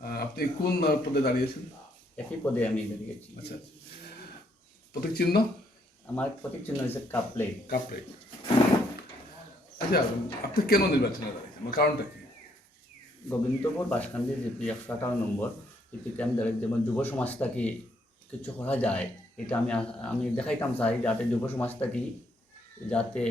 কোন আহ, পদে দাঁড়িয়েছেন? একই পদে আমি দাঁড়িয়েছি। আচ্ছা। প্রতীক চিহ্ন? আমার প্রতীক চিহ্ন হয়েছে কাপ প্লেট কাপ প্লেট আচ্ছা আপনি কেন নির্বাচনে দাঁড়িয়েছেন? কারণটা কি? গোবিন্দপুর বাসকান্দি জিপি একশো আঠারো নম্বর জিপিতে আমি দাঁড়িয়ে যেমন যুব সমাজটা কি কিছু করা যায় এটা আমি আমি দেখাইতাম চাই যাতে যুব সমাজটা কি যাতে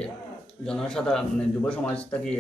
জনসাধারণ মানে যুব সমাজটা কি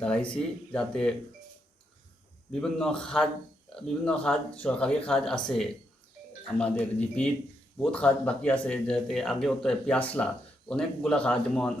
দাঁড়াইছি যাতে বিভিন্ন খাত বিভিন্ন খাত সরকারি খাত আছে। আমাদের জিপিত বহুত খাত বাকি আছে যাতে আগে তো পেঁয়াসলা অনেকগুলা খাত যেমন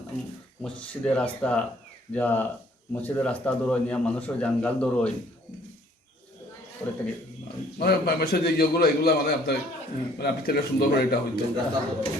মসজিদের রাস্তা যা মসজিদের রাস্তা দৌড়ই নিয়ে মানুষের জাঙ্গাল করে থেকে। মানে মেসেজ যে ইয়েগুলো এগুলো মানে আপনার মানে আপনি থেকে সুন্দর করে এটা হইতো।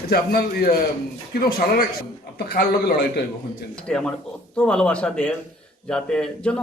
আচ্ছা আপনার ইয়ে, কীরকম সারা রাখ- আপনার কার লগে লড়াইটা হইব শুনছেন? তে আমার অত ভালোবাসা দেয় যাতে যেন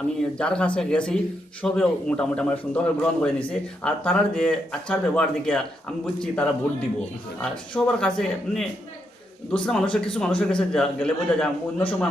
আমি যার কাছে গেছি, সবেও মোটামুটি আমার সুন্দরভাবে গ্রহণ করে নিছি। আর তারার যে আচ্ছার ব্যবহার দিকে আমি বুঝছি তারা ভোট দিব। আর সবার কাছে মানে দুসরা মানুষের, কিছু মানুষের কাছে গেলে বোঝা যায় অন্য সময়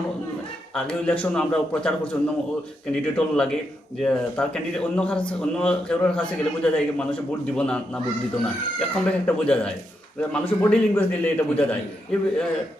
আগে ইলেকশন আমরা প্রচার করছি, অন্য ক্যান্ডিডেটও লাগে, যে তার ক্যান্ডিডেট অন্য কাছে, অন্য কেউর কাছে গেলে বোঝা যায় মানুষে ভোট দিব না না ভোট দিত না। এখন একটা বোঝা যায়। মানুষের বডি ল্যাঙ্গুয়েজ দিলে এটা বোঝা যায়। এই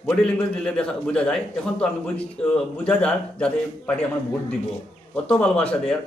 বডি ল্যাঙ্গুয়েজ দিলে দেখা বোঝা যায়। এখন তো আমি বুঝি যায় যাতে পার্টি আমার ভোট দিব। কত ভালোবাসা দেয়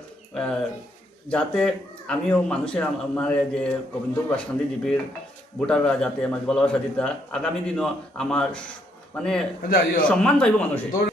যাতে আমিও মানুষের আম- আমার যে গোবিন্দ বাসকান্দি জিপির ভোটাররা যাতে আমার ভালোবাসা দিতা আগামী দিনও আমার মানে আচ্ছা সম্মান পাইব মানুষে। তো-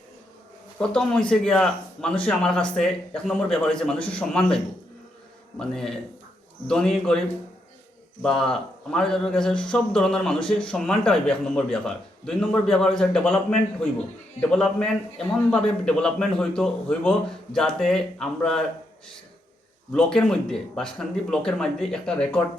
প্রথম হয়েছে গিয়া মানুষে আমার কাছ থেকে এক নম্বর ব্যাপার হয়েছে মানুষের সম্মান পাইব। মানে ধনী গরিব বা আমার যাদের কাছে সব ধরনের মানুষের সম্মানটা হইবে এক নম্বর ব্যাপার। দুই নম্বর ব্যাপার হচ্ছে ডেভেলপমেন্ট হইব। ডেভেলপমেন্ট এমনভাবে ডেভেলপমেন্ট হইতো, হইব যাতে আমরা ব্লকের মধ্যে বাসখান্দি ব্লকের মধ্যে একটা রেকর্ড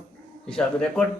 হিসাবে রেকর্ড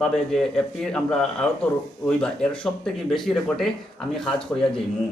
ভাবে যে এপির আমরা আরও তো রইবা এর সব থেকে বেশি রেকর্ডে আমি কাজ করিয়া যাইমু।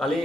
কালি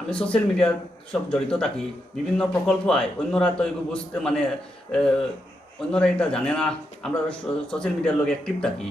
আমি সোশ্যাল মিডিয়ার সব জড়িত থাকি। বিভিন্ন প্রকল্প আয় অন্যরা তো বুঝতে মানে অন্যরা এটা জানে না। আমরা সোশ্যাল মিডিয়ার লোক অ্যাক্টিভ থাকি।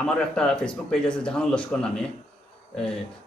আমারও একটা ফেসবুক পেজ আছে জাহানুল লস্কর নামে।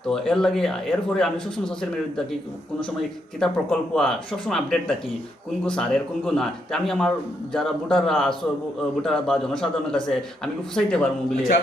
তো এর লাগে এরপরে আমি সবসময় সোশ্যাল মিডিয়াতে থাকি। কোনো সময় কিতাব প্রকল্প আর সবসময় আপডেট থাকি। কোন কো সারের কোন কো না। তো আমি আমার যারা ভোটাররা আছো ভোটাররা বা জনসাধারণের কাছে আমি ফুসাইতে পারব বলে আচ্ছা।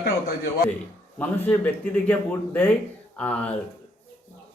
মানুষের ব্যক্তি দেখে ভোট দেয় আর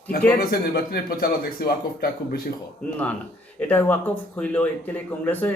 টিকিট নির্বাচনী প্রচারও দেখছি ওয়াকফটা খুব বেশি হয় না না। এটা ওয়াকফ হইল একচুয়ালি কংগ্রেসে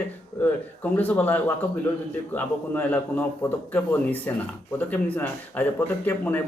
কংগ্রেসও বলা ওয়াকফ হইল যদি আবার কোনো এলা কোনো পদক্ষেপ নিছে না। পদক্ষেপ নিচ্ছে না। আর পদক্ষেপ মানে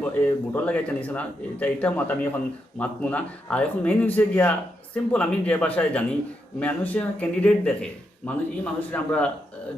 ভোটর লাগে এটা নিচ্ছে না। এটা এটা মত আমি এখন মাতমু না আর এখন মেইন হচ্ছে গিয়া সিম্পল আমি যে ভাষায় জানি মানুষে ক্যান্ডিডেট দেখে। মানুষ এই মানুষের আমরা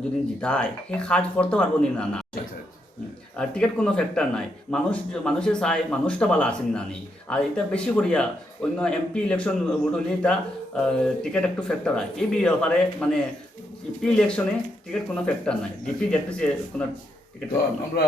যদি জিতাই সে সাজ করতে পারব নি না না আচ্ছা আচ্ছা। হুম। আর টিকিট কোনো ফ্যাক্টর নাই। মানুষ মানুষের চাই মানুষটা ভালো আসেন না নেই। আর এটা বেশি করিয়া অন্য এমপি ইলেকশন ভোট হলে এটা টিকিট একটু ফ্যাক্টর হয়। এই ব্যাপারে মানে এমপি ইলেকশনে টিকিট কোনো ফ্যাক্টর নাই। ডিপি দেখতেছে কোনো টিকিট আমরা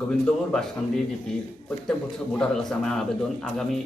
গোবিন্দপুর বাসকান্দি জিপি প্রত্যেক বছর ভোটার কাছে আমার আবেদন। আগামী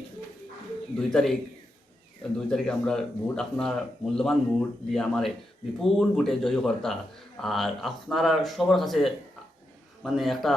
দুই তারিখ দুই তারিখে আমরা ভোট আপনার মূল্যবান ভোট দিয়ে আমার বিপুল ভোটে জয়ী কর্তা আর আপনারা সবার কাছে মানে একটা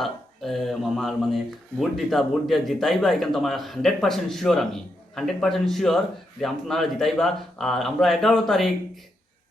আমার মানে ভোট দিতা ভোট দিয়ে জিতাইবা এখান তো আমার হান্ড্রেড পার্সেন্ট শিওর আমি। হান্ড্রেড পার্সেন্ট শিওর যে আপনারা জিতাইবা। আর আমরা এগারো তারিখ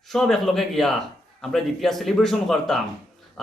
সব একলগে গিয়া আমরা দ্বিতীয় সেলিব্রেশন করতাম,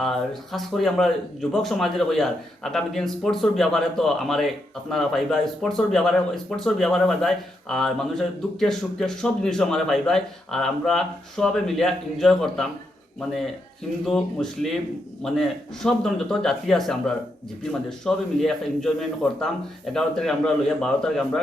আর খাস করে আমরা যুবক সমাজের হইয়ার আগামী দিন স্পোর্টসের ব্যাপারে তো আমারে আপনারা পাইবা স্পোর্টসের ব্যাপারে স্পোর্টসের ব্যাপারে পাইবাই। আর মানুষের দুঃখের সুখের সব জিনিস আমারে পাইবাই। আর আমরা সবে মিলিয়া এনজয় করতাম। মানে হিন্দু, মুসলিম মানে সব ধরনের যত জাতি আছে আমরা জিপির মধ্যে সবে মিলিয়ে একটা এনজয়মেন্ট করতাম। এগারো তারিখ আমরা লইয়া বারো তারিখ আমরা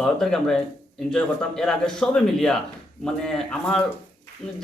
বারো তারিখ আমরা এনজয় করতাম। এর আগে সবে মিলিয়া মানে আমার,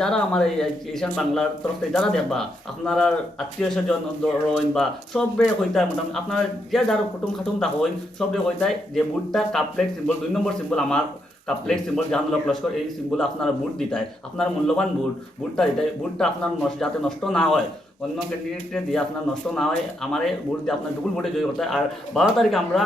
যারা আমার এই এশিয়ান বাংলার তরফ থেকে যারা দেখবা, আপনারা আত্মীয় স্বজন রইন বা সবে হইতায় মোটামুটি, আপনার যে যার কুটুম খাটুম তা হইন, সবে হইতায় যে বুটটা কাপলেট সিম্বল দুই নম্বর সিম্বল আমার cup plate symbol Jahanul Laskar এই সিম্বল আপনারা বুট দিতায় আপনার মূল্যবান বুট বুটটা দিতায় বুটটা আপনার যাতে নষ্ট না হয়। অন্য ক্যান্ডিডেটকে দিয়ে আপনার নষ্ট না হয়, আমারে বুট দিয়ে আপনার ডুবুল বুটে জয় করতে। আর বারো তারিখে আমরা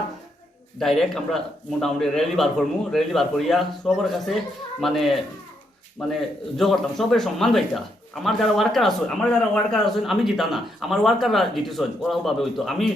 ডাইরেক্ট আমরা মোটামুটি র্যালি বার করব র্যালি বার করিয়া সবার কাছে মানে মানে জয় করতাম। সবের সম্মান পাইতা। আমার যারা ওয়ার্কার আছে, আমার যারা ওয়ার্কার আছেন আমি জিতা না। আমার ওয়ার্কাররা জিতেছেন, ওরাও ভাবে হইতো। আমি,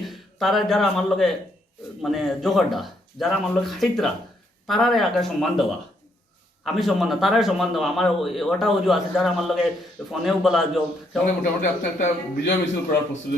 তারা যারা আমার লগে মানে জোহরডা যারা আমার লগে খাটিতরা তারারে আগে সম্মান দেওয়া। আমি সম্মান না তারাই সম্মান দেওয়া। আমার ওটা অজু আছে যারা আমার লগে ফোনেও বলা যোগ মোটামুটি আপনি একটা বিজয় মিছিল করার প্রস্তুতি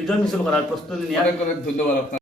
বিজয় মিছিল করার প্রস্তুতি নিয়ে। ধন্যবাদ